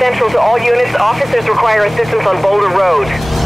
Central to all units. Officers require assistance on Boulder Road.